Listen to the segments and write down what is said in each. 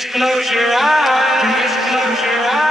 Just close your eyes. Just close your eyes.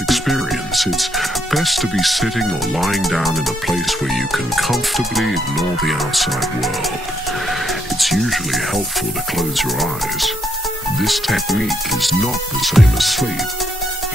Experience, it's best to be sitting or lying down in a place where you can comfortably ignore the outside world. It's usually helpful to close your eyes. This technique is not the same as sleep.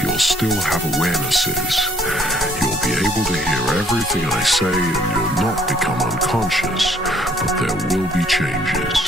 You'll still have awarenesses. You'll be able to hear everything I say and you'll not become unconscious, but there will be changes.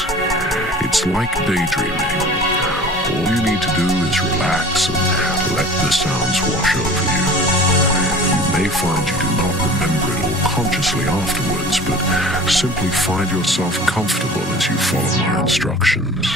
It's like daydreaming. All you need to do is relax and let the sounds wash over you. You may find you do not remember it all consciously afterwards, but simply find yourself comfortable as you follow my instructions.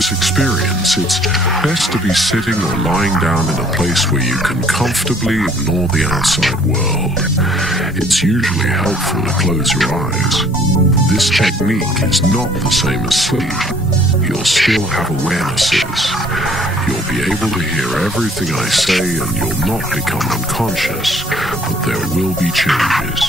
This experience, it's best to be sitting or lying down in a place where you can comfortably ignore the outside world. It's usually helpful to close your eyes. This technique is not the same as sleep. You'll still have awarenesses. You'll be able to hear everything I say and you'll not become unconscious, but there will be changes.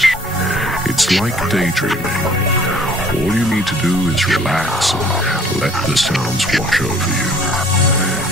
It's like daydreaming. All you need to do is relax and let the sounds wash over you.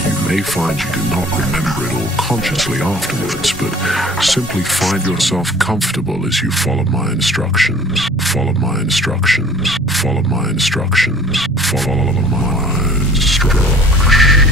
You may find you do not remember it all consciously afterwards, but simply find yourself comfortable as you follow my instructions. Follow my instructions. Follow my instructions. Follow my instructions.